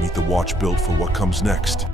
meet the watch built for what comes next.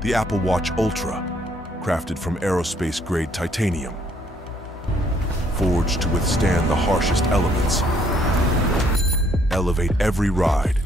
The Apple Watch Ultra, crafted from aerospace-grade titanium. Forged to withstand the harshest elements. Elevate every ride.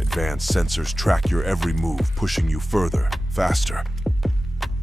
Advanced sensors track your every move, pushing you further, faster.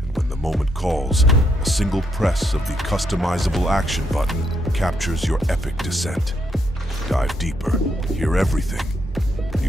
And when the moment calls, a single press of the customizable action button captures your epic descent. Dive deeper, hear everything.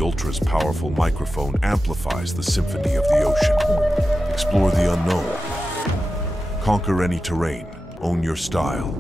The Ultra's powerful microphone amplifies the symphony of the ocean. Explore the unknown. Conquer any terrain. Own your style.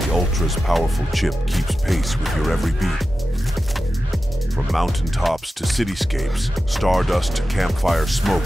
The Ultra's powerful chip keeps pace with your every beat. From mountaintops to cityscapes, stardust to campfire smoke,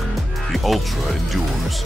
the Ultra endures.